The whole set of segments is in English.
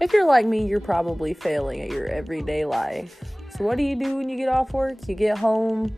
If you're like me, you're probably failing at your everyday life. So, what do you do when you get off work? You get home,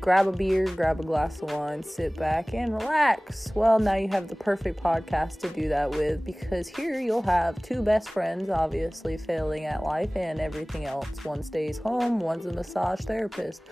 grab a beer, grab a glass of wine, sit back and relax. Well, now you have the perfect podcast to do that with because here you'll have two best friends, obviously failing at life and everything else. One stays home, one's a massage therapist.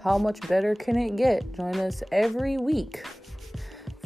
How much better can it get? Join us every week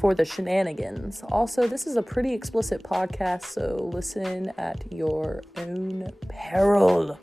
for the shenanigans. Also, this is a pretty explicit podcast, so listen at your own peril.